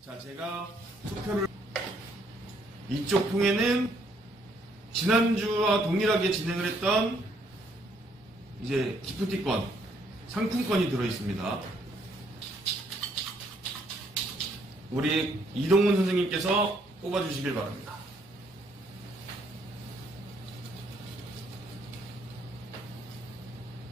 자, 제가 투표를 이쪽 통에는 지난주와 동일하게 진행을 했던 이제 기프티권 상품권이 들어 있습니다. 우리 이동훈 선생님께서 뽑아주시길 바랍니다.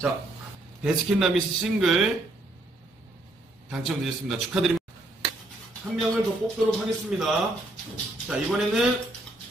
자, 베스킨라빈스 싱글 당첨되셨습니다. 축하드립니다. 한 명을 더 뽑도록 하겠습니다. 자, 이번에는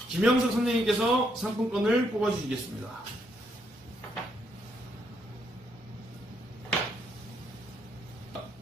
김영석 선생님께서 상품권을 뽑아주시겠습니다.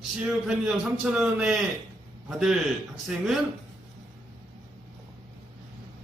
CU 편의점 3,000원에 받을 학생은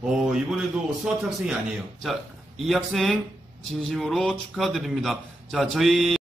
어, 이번에도 스와트 학생이 아니에요. 자, 이 학생 진심으로 축하드립니다. 자, 저희